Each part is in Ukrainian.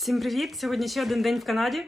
Всім привіт! Сьогодні ще один день в Канаді.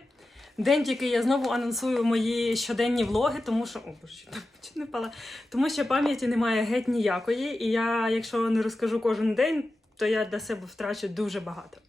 День, який я знову анонсую мої щоденні влоги, тому що. О, боже, чуть не впала. Тому що пам'яті немає геть ніякої, і я, якщо не розкажу кожен день, то я для себе втрачу дуже багато.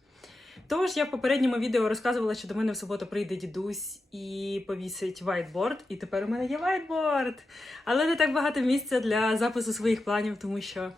Тож я в попередньому відео розказувала, що до мене в суботу прийде дідусь і повісить вайтборд. І тепер у мене є вайтборд. Але не так багато місця для запису своїх планів, тому що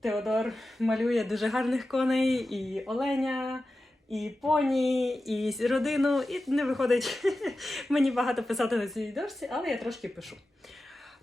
Теодор малює дуже гарних коней, і оленя, і поні, і родину, і не виходить мені багато писати на цій дошці, але я трошки пишу.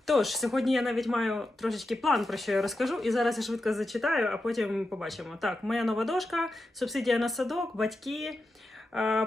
Тож, сьогодні я навіть маю трошечки план, про що я розкажу, і зараз я швидко зачитаю, а потім побачимо. Так, моя нова дошка, субсидія на садок, батьки,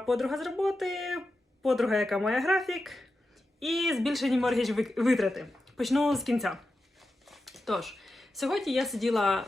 подруга з роботи, подруга, яка має графік, і збільшені моргідж витрати. Почну з кінця. Тож, сьогодні я сиділа,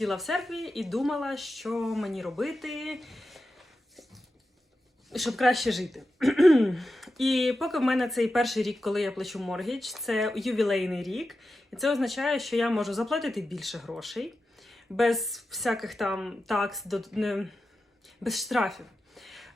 сиділа в церкві і думала, що мені робити, щоб краще жити. І поки в мене цей перший рік, коли я плачу моргідж, це ювілейний рік, і це означає, що я можу заплатити більше грошей без всяких там такс, без штрафів.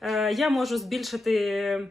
Е, Я можу збільшити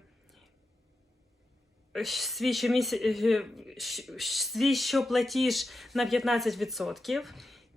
щомісяць, свій щоплатіж на 15%,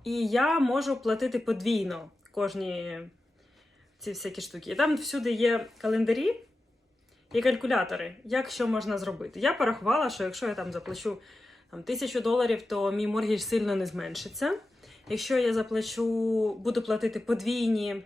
і я можу платити подвійно кожні ці всякі штуки. І там всюди є календарі і калькулятори, як що можна зробити. Я порахувала, що якщо я там заплачу там, тисячу доларів, то мій моргідж сильно не зменшиться. Якщо я заплачу, буду платити подвійні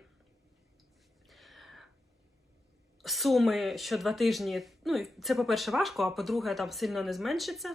суми що два тижні, ну це, по-перше, важко, а по-друге, там сильно не зменшиться.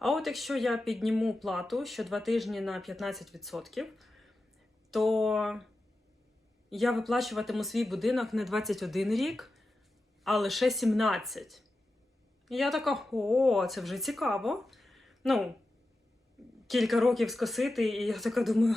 А от якщо я підніму плату що два тижні на 15%, то я виплачуватиму свій будинок не 21 рік, а лише 17. І я така, о, це вже цікаво. Ну, кілька років скосити, і я така думаю,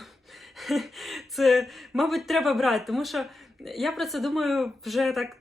це, мабуть, треба брати, тому що я про це думаю вже так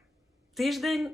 тиждень,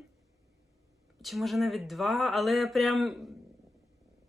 чи може навіть два, але прям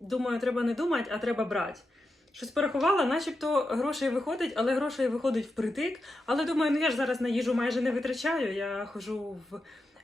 думаю, треба не думати, а треба брати. Щось порахувала, начебто грошей виходить, але грошей виходить впритик. Але думаю, ну я ж зараз на їжу майже не витрачаю. Я ходжу в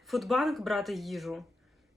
фудбанк брати їжу.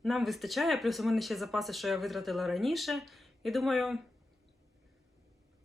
Нам вистачає, плюс у мене ще запаси, що я витратила раніше. І думаю,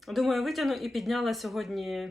думаю, витягну і підняла сьогодні.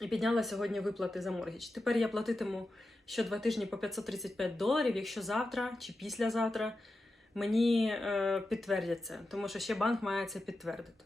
І підняла сьогодні виплати за моргіч. Тепер я платитиму що два тижні по 535 доларів, якщо завтра чи післязавтра мені е, підтвердять це, тому що ще банк має це підтвердити.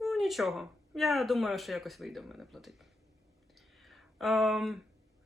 Ну, нічого. Я думаю, що якось вийде в мене платити. Ем,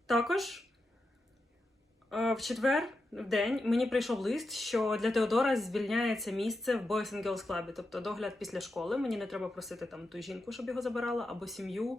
також е, в четвер в день мені прийшов лист, що для Теодора звільняється місце в Boys and Girls Club, тобто догляд після школи. Мені не треба просити там ту жінку, щоб його забирала, або сім'ю,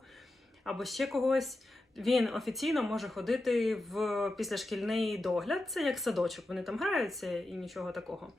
або ще когось. Він офіційно може ходити в післяшкільний догляд. Це як садочок. Вони там граються і нічого такого.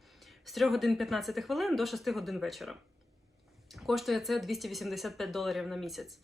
З 3 годин 15 хвилин до 6 годин вечора. Коштує це 285 доларів на місяць.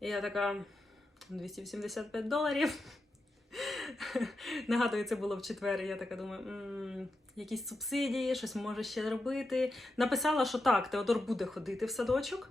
І я така: 285 доларів. Нагадую, це було в четвер. Я така думаю, якісь субсидії, щось може ще робити. Написала, що так, Теодор буде ходити в садочок,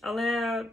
але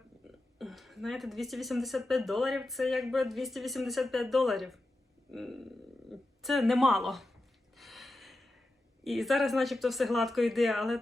знаєте, 285 доларів це якби 285 доларів. Це немало. І зараз, начебто, все гладко йде, але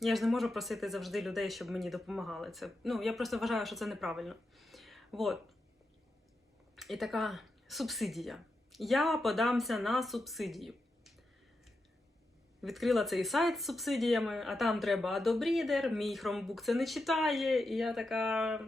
я ж не можу просити завжди людей, щоб мені допомагали. Це, ну, я просто вважаю, що це неправильно. Вот. І така субсидія. Я подамся на субсидію. Відкрила цей сайт з субсидіями, а там треба Adobe Reader, мій Chromebook це не читає, і я така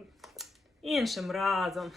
іншим разом.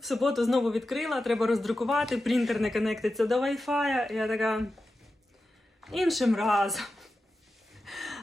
В суботу знову відкрила, треба роздрукувати, принтер не конектиться до Wi-Fi. і Я така іншим разом.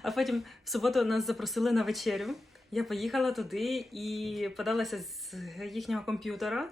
А потім в суботу нас запросили на вечерю. Я поїхала туди і подалася з їхнього комп'ютера.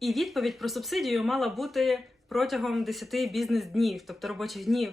І відповідь про субсидію мала бути протягом 10 бізнес-днів, тобто робочих днів.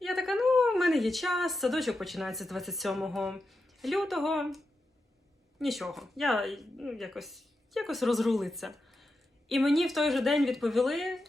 Я така: ну, в мене є час, садочок починається з 27 лютого. Нічого, я ну, якось, якось розрулиться. І мені в той же день відповіли,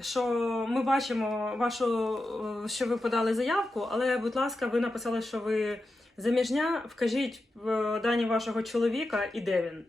що ми бачимо вашу, е, що ви подали заявку, але, будь ласка, ви написали, що ви заміжня. Вкажіть дані вашого чоловіка і де він.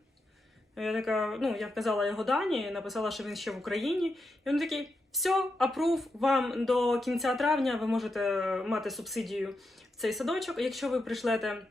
Я така, ну, я вказала його дані, написала, що він ще в Україні. І він такий: все, апрув, вам до кінця травня ви можете мати субсидію в цей садочок. Якщо ви прийшлете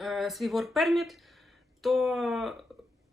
е, свій work permit, то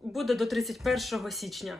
буде до 31 січня.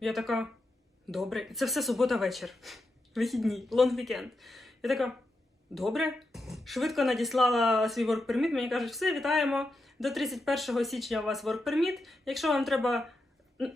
Я така, добре. Це все субота вечір. Вихідні, лонг вікенд. Я така, добре. Швидко надіслала свій work permit, мені кажуть, все, вітаємо. До 31 січня у вас work permit. Якщо вам треба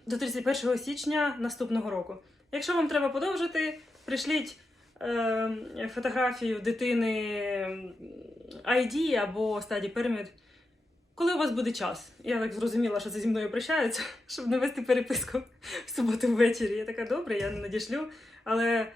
до 31 січня наступного року. Якщо вам треба подовжити, прийшліть е, фотографію дитини ID або стадії перміт. Коли у вас буде час? Я так зрозуміла, що це зі мною прощаються, щоб не вести переписку в суботу ввечері. Я така добре, я не надішлю. Але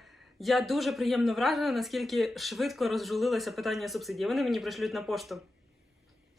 я дуже приємно вражена, наскільки швидко розжулилося питання субсидії. Вони мені прийшлють на пошту.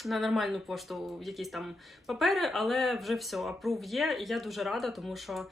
На нормальну пошту якісь там папери, але вже все, апрув є, і я дуже рада, тому що.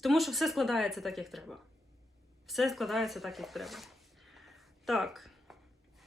Тому що все складається так, як треба. Все складається так, як треба. Так.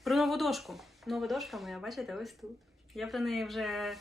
Про нову дошку. Нова дошка моя, бачите, ось тут. Я про неї вже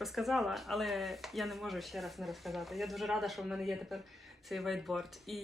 розказала, але я не можу ще раз не розказати. Я дуже рада, що в мене є тепер цей вайтборд. І,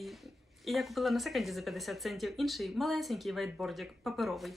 і я купила на секонді за 50 центів інший малесенький вайтбордик, паперовий.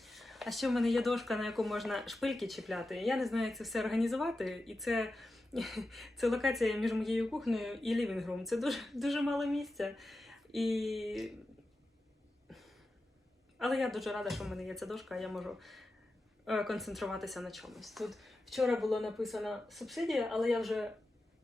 А ще в мене є дошка, на яку можна шпильки чіпляти. Я не знаю, як це все організувати. І це, це локація між моєю кухнею і лівінгрум. Це дуже, дуже мало місця. І... Але я дуже рада, що в мене є ця дошка, я можу е, концентруватися на чомусь. Тут вчора було написано субсидія, але я вже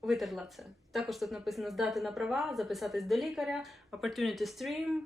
витерла це. Також тут написано здати на права, записатись до лікаря, Opportunity Stream,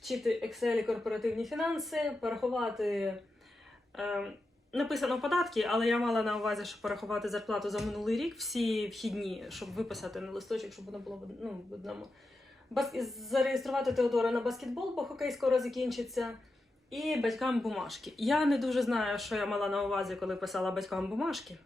вчити Excel і корпоративні фінанси, порахувати. Е, написано податки, але я мала на увазі, що порахувати зарплату за минулий рік, всі вхідні, щоб виписати на листочок, щоб воно було ну, в одному. Бас... Зареєструвати Теодора на баскетбол, бо хокей скоро закінчиться. І батькам бумажки. Я не дуже знаю, що я мала на увазі, коли писала батькам бумажки.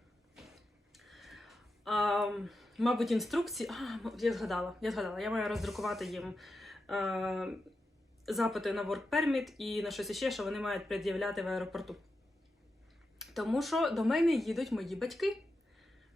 А, мабуть, інструкції. А, я згадала, я згадала, я маю роздрукувати їм е, запити на work permit і на щось іще, що вони мають пред'являти в аеропорту. Тому що до мене їдуть мої батьки.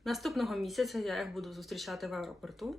Наступного місяця я їх буду зустрічати в аеропорту.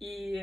І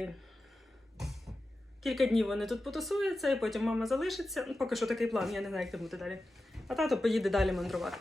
кілька днів вони тут потусуються, і потім мама залишиться. Ну, поки що такий план, я не знаю, як це буде далі. А тато поїде далі мандрувати.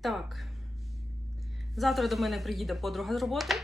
Так. Завтра до мене приїде подруга з роботи.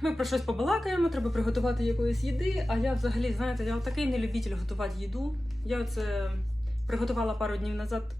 Ми про щось побалакаємо, треба приготувати якоїсь їди. А я взагалі, знаєте, я такий нелюбитель готувати їду. Я оце приготувала пару днів назад.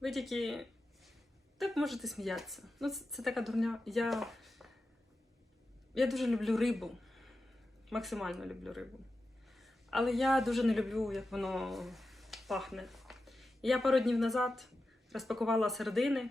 Ви тільки так можете сміятися. Ну, це, це така дурня. Я, я дуже люблю рибу. Максимально люблю рибу. Але я дуже не люблю, як воно пахне. Я пару днів назад розпакувала сердини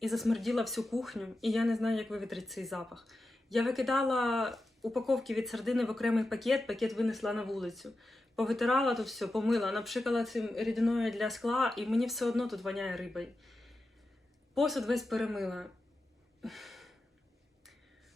і засмерділа всю кухню, і я не знаю, як вивітрити цей запах. Я викидала упаковки від сердини в окремий пакет, пакет винесла на вулицю. Повитирала тут все, помила, напшикала цим рідиною для скла, і мені все одно тут воняє рибою. Посуд весь перемила.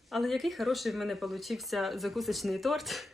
Але який хороший в мене получився закусочний торт.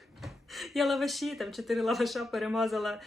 Я лаваші, там чотири лаваша перемазала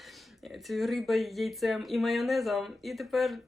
е, цією рибою, яйцем і майонезом. І тепер.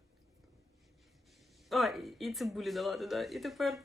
А, і- цибулі дала туди. І тепер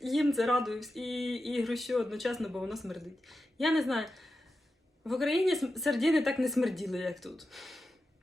їм це радуюсь і, і грощу одночасно, бо воно смердить. Я не знаю. В Україні сардини так не смерділи, як тут.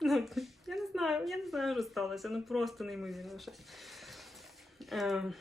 Ну, я не знаю, я не знаю, що сталося. Ну просто неймовірно щось. Ем.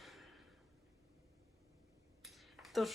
Тож,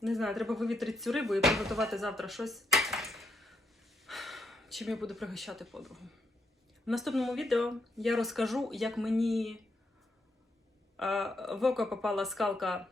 не знаю, треба вивітрити цю рибу і приготувати завтра щось, чим я буду пригощати подругу. В наступному відео я розкажу, як мені е, в око попала скалка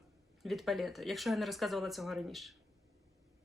від палети, якщо я не розказувала цього раніше.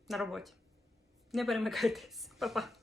На роботі. Не перемикайтесь, Па-па.